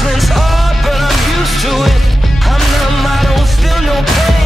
hustling's hard, but I'm used to it. I'm I don't feel no pain.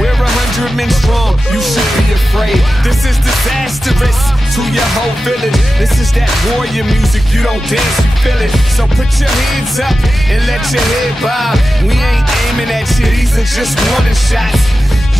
We're a hundred men strong, you should be afraid. This is disastrous to your whole village. This is that warrior music, you don't dance, you feel it. So put your hands up and let your head bob. We ain't aiming at you, these are just warning shots.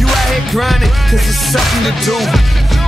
You out here grinding, cause it's something to do.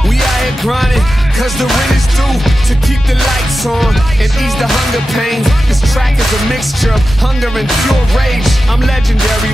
We out here grinding, cause the rent is due to keep the lights on and ease the hunger pains. This track is a mixture of hunger and pure rage.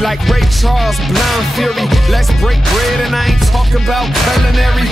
Like Ray Charles, Blind Fury. Let's break bread, and I ain't talking about culinary.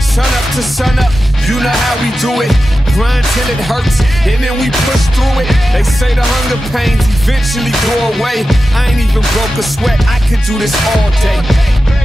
Sun up to sun up, you know how we do it. Grind till it hurts, and then we push through it. They say the hunger pains eventually go away. I ain't even broke a sweat, I could do this all day.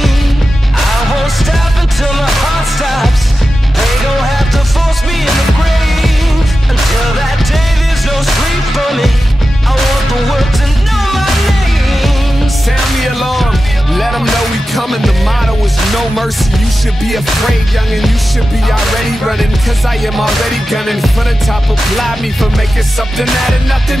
Mercy. You should be afraid, youngin'. You should be already running. Cause I am already gunning. For the top, apply me for making something out of nothing.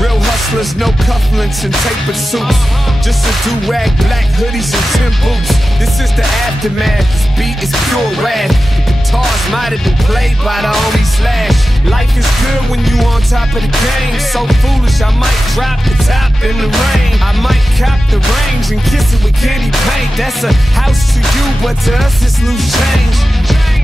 Real hustlers, no cufflinks and tapered suits. Just a do-rag, black hoodies and tin boots. This is the aftermath. This beat is pure wrath. Guitars might have been played by the homie Slash. Life is good when you on top of the game. So foolish, I might drop the top in the rain. I might cop the range and kiss it with candy paint. That's a house to you, but to us it's loose change.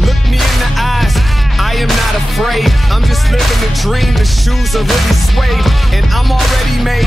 Look me in the eyes. I am not afraid. I'm just living the dream. The shoes are really suede, and I'm already made,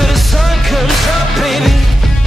the sun comes up, baby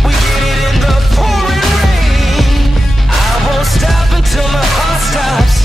We get it in the pouring rain. I won't stop until my heart stops.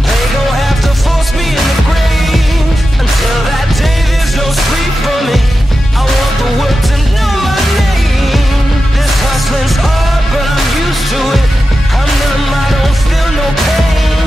They gon' have to force me in the grave. Until that day there's no sleep for me. I want the world to know my name. This hustling's hard but I'm used to it. I'm numb, I don't feel no pain.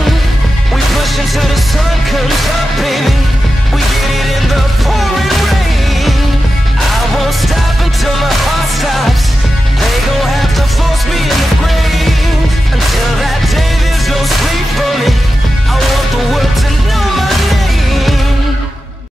We push until the sun comes up, baby We get it in the pouring